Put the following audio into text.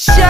Show